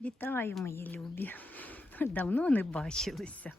Вітаю, мої любі. Давно не бачилися.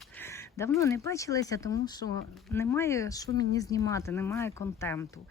Давно не бачилися, тому що немає що мені знімати, немає контенту.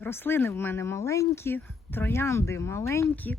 Рослини в мене маленькі, троянди маленькі,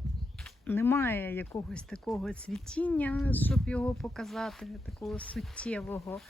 немає якогось такого цвітіння, щоб його показати, такого суттєвого.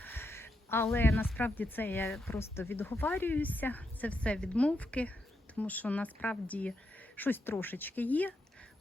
Але насправді це я просто відговарююся, це все відмовки, тому що насправді щось трошечки є.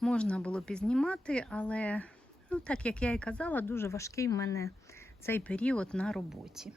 Можна було пізнімати, але, ну, так як я і казала, дуже важкий в мене цей період на роботі.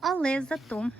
Але зато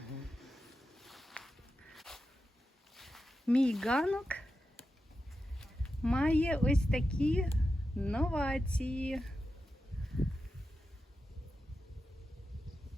мій ганок має ось такі новації.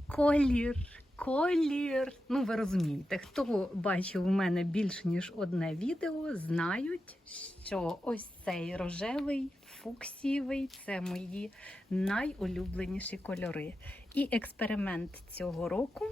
Колір, колір. Ну, ви розумієте, хто бачив у мене більш ніж одне відео, знають, що ось цей рожевий, фуксієвий це мої найулюбленіші кольори. І експеримент цього року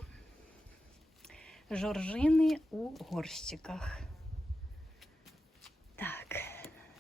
жоржини у горщиках. Так,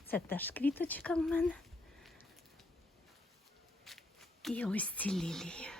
це теж квіточка в мене. І ось ці лілії.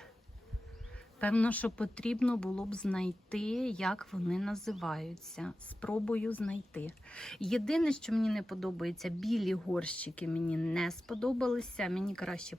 Певно, що потрібно було б знайти, як вони називаються. Спробую знайти. Єдине, що мені не подобається, білі горщики мені не сподобалися. Мені краще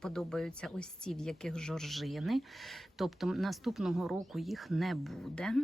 подобаються ось ці, в яких жоржини. Тобто наступного року їх не буде.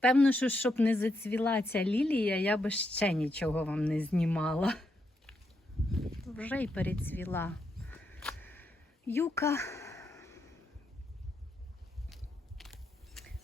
Певно, що щоб не зацвіла ця лілія, я би ще нічого вам не знімала вже й перецвіла. Юка.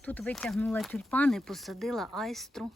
Тут витягнула тюльпани, посадила айстру.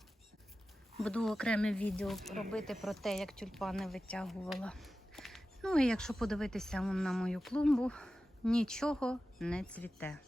Буду окреме відео робити про те, як тюльпани витягувала. Ну і якщо подивитися на мою клумбу, нічого не цвіте.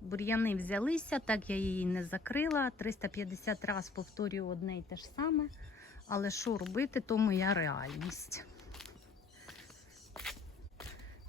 Бур'яни взялися, так я її не закрила. 350 разів повторюю одне і те ж саме. Але що робити, то моя реальність.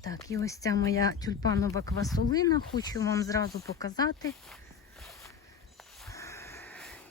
Так, і ось ця моя тюльпанова квасолина. Хочу вам зразу показати.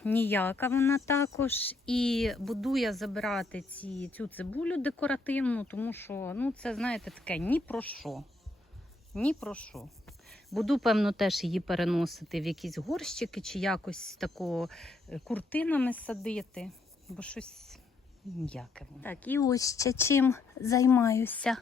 Ніяка вона також. І буду я забирати ці, цю цибулю декоративну, тому що ну, це, знаєте, таке ні про що. Ні про що. Буду, певно, теж її переносити в якісь горщики чи якось тако е, куртинами садити бо щось ніяке. Так, і ось ще чим займаюся.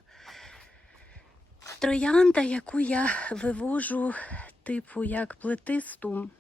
Троянда, яку я вивожу, типу як плетисту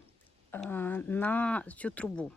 е, на цю трубу.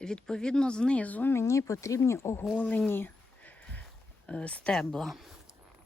Відповідно, знизу мені потрібні оголені е, стебла.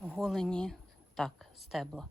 Оголені, так, стебла.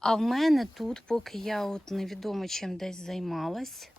А в мене тут, поки я от невідомо чим десь займалась,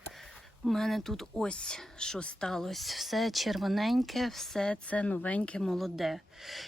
у мене тут ось що сталося. Все червоненьке, все це новеньке, молоде.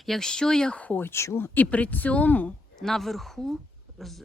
Якщо я хочу, і при цьому наверху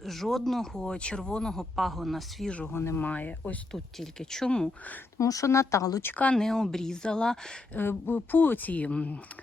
жодного червоного пагона свіжого немає. Ось тут тільки. Чому? Тому що Наталочка не обрізала е, ці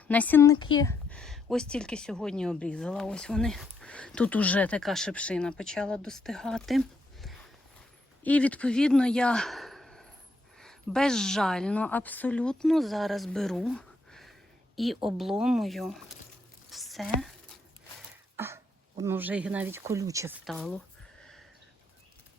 насінники. Ось тільки сьогодні обрізала. Ось вони. Тут уже така шипшина почала достигати. І відповідно я безжально абсолютно зараз беру і обломую все. А, воно вже навіть колюче стало.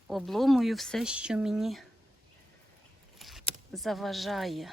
Обломую все, що мені заважає.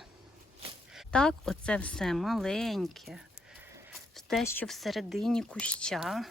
Так, оце все маленьке, те, що всередині куща,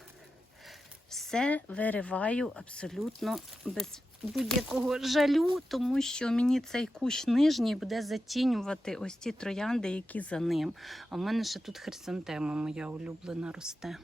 все вириваю абсолютно без будь-якого жалю, тому що мені цей кущ нижній буде затінювати ось ті троянди, які за ним. А в мене ще тут хризантема моя улюблена росте.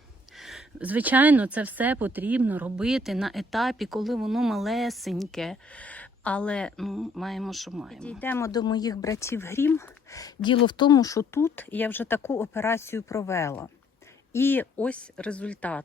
Звичайно, це все потрібно робити на етапі, коли воно малесеньке. Але ну, маємо, що маємо. Йдемо до моїх братів Грім. Діло в тому, що тут я вже таку операцію провела. І ось результат.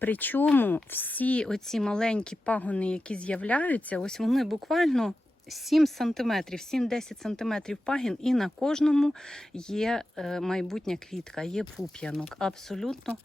Причому всі оці маленькі пагони, які з'являються, ось вони буквально 7 сантиметрів, 7-10 сантиметрів пагін, і на кожному є е, майбутня квітка, є пуп'янок. Абсолютно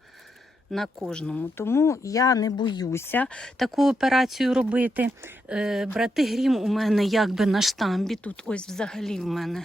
на кожному. Тому я не боюся таку операцію робити. Е, брати грім у мене якби на штамбі. Тут ось взагалі в мене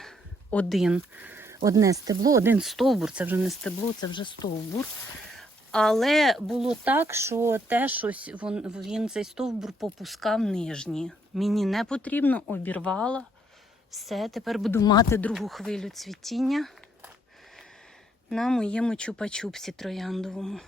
один, одне стебло, один стовбур. Це вже не стебло, це вже стовбур. Але було так, що те щось він, він цей стовбур попускав нижні. Мені не потрібно, обірвала. Все, тепер буду мати другу хвилю цвітіння на моєму чупа-чупсі трояндовому.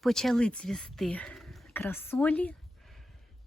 Почали цвісти красолі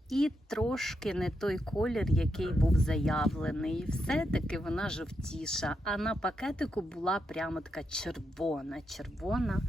і трошки не той колір, який був заявлений. Все-таки вона жовтіша. А на пакетику була прямо така червона. Червона,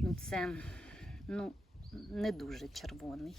ну це ну, не дуже червоний.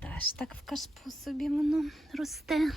Теж так в кашпу собі воно росте.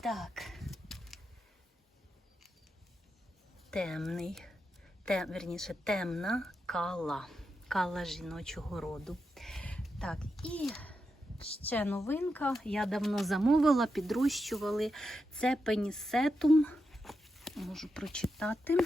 Так. Темний, тем, верніше, темна кала. Кала жіночого роду. Так, і ще новинка. Я давно замовила, підрощували. Це пенісетум. Можу прочитати.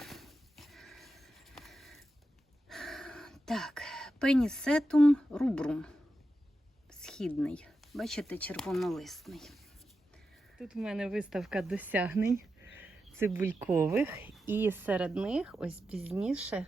Так, пенісетум рубрум. Східний. Бачите, червонолисний. Тут в мене виставка досягнень цибулькових, і серед них ось пізніше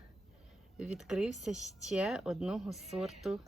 відкрився ще одного сорту.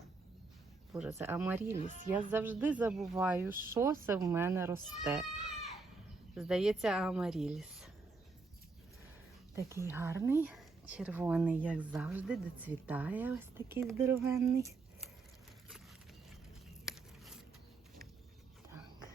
Боже, Амаріліс. Я завжди забуваю, що це в мене росте. Здається, Амаріліс. Такий гарний, червоний, як завжди, доцвітає ось такий здоровенний. Так.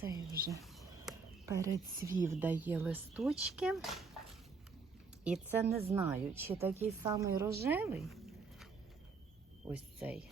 Цей вже перецвів дає листочки. І це не знаю, чи такий самий рожевий, ось цей,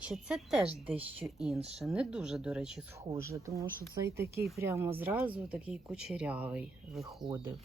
чи це теж дещо інше. Не дуже, до речі, схоже, тому що цей такий прямо зразу такий кучерявий виходив.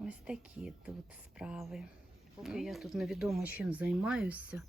Ось такі тут справи. Поки я тут невідомо чим займаюся,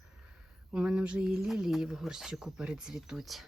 у мене вже і лілії в горщику перецвітуть.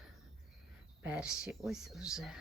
Перші ось вже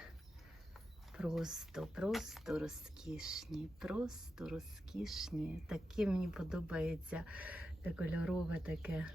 просто, просто розкішні, просто розкішні. Таке мені подобається кольорове таке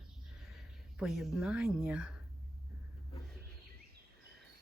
поєднання.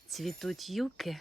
Цвітуть юки,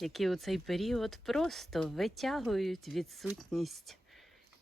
які у цей період просто витягують відсутність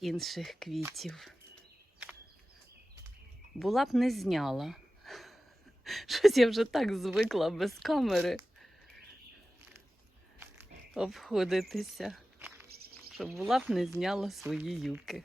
інших квітів. Була б не зняла. Щось я вже так звикла без камери обходитися, що була б не зняла свої юки.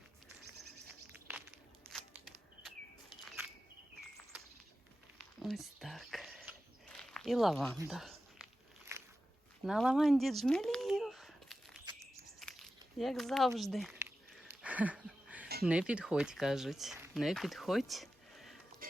Ось так. І лаванда. На лаванді джмелів, як завжди. Не підходь, кажуть, не підходь.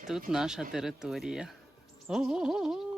Тут наша територія. Ого-го-го!